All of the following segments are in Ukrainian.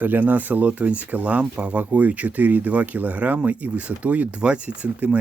Соляна солотвинська лампа вагою 4,2 кг і висотою 20 см.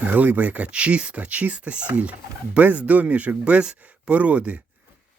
Глиба яка чиста, чиста сіль, без домішок, без породи.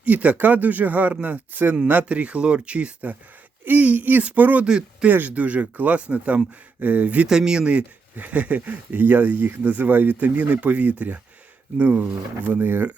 І така дуже гарна, це натрій хлор чиста. І, і з породою теж дуже класно, там е, вітаміни, я їх називаю вітаміни повітря. Ну, вони е,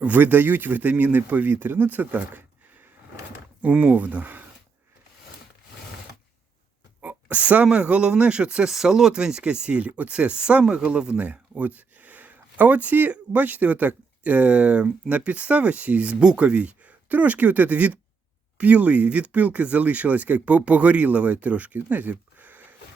видають вітаміни повітря. Ну, це так. Умовно. Саме головне, що це солотвинська сіль. Оце саме головне. От. А оці, бачите, отак, е, на підставочці з буковій, трошки от від піли, від пилки залишилось, як по- погорілове трошки. Знаєте,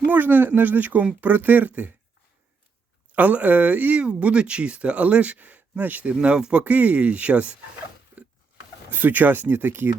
можна наждачком протерти, але, е, і буде чисто. Але ж, знаєте, навпаки, зараз сучасні такі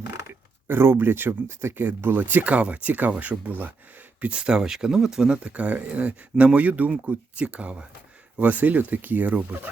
роблять, щоб таке було цікаво, цікаво, щоб була підставочка. Ну, от вона така, е, на мою думку, цікава. Василю такі робить.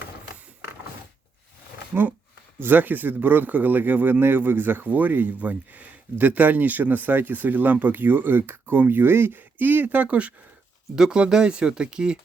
Ну, захист від бронхоголовиневих захворювань детальніше на сайті solilampa.com.ua і також докладаються отакі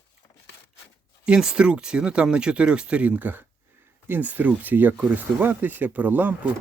інструкції, ну там на чотирьох сторінках. Інструкції, як користуватися, про лампу.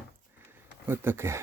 От таке.